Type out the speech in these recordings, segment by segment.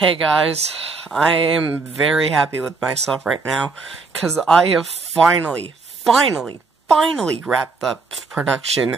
Hey guys, I am very happy with myself right now because I have finally, finally, finally wrapped up production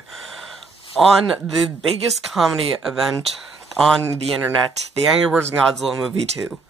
on the biggest comedy event on the internet, the Angry Birds Godzilla Movie 2.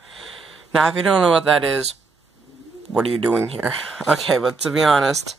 Now, if you don't know what that is, what are you doing here? Okay, but to be honest,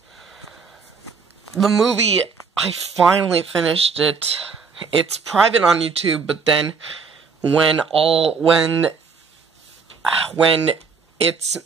the movie, I finally finished it. It's private on YouTube, but then when all when when it's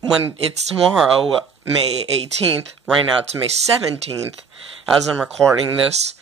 when it's tomorrow, May 18th, right now it's May 17th as I'm recording this.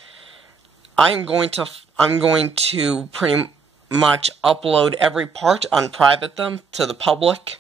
I'm going to I'm going to pretty much upload every part, unprivate them to the public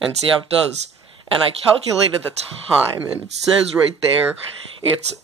and see how it does. And I calculated the time and it says right there it's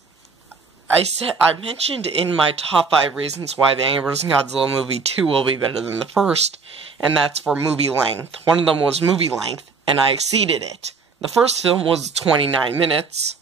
I said I mentioned in my top five reasons why the Angry Birds Godzilla movie two will be better than the first, and that's for movie length. One of them was movie length, and I exceeded it. The first film was 29 minutes,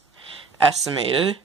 estimated,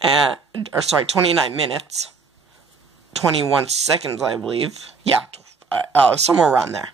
and or sorry, 29 minutes, 21 seconds, I believe. Yeah, uh, uh somewhere around there.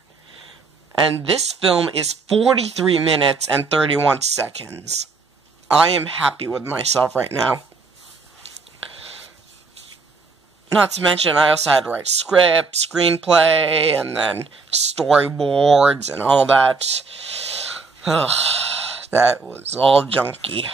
And this film is 43 minutes and 31 seconds. I am happy with myself right now. Not to mention, I also had to write script, screenplay, and then storyboards and all that. Ugh, that was all junky.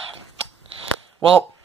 Well,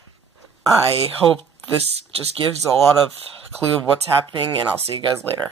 I hope this just gives a lot of clue of what's happening, and I'll see you guys later.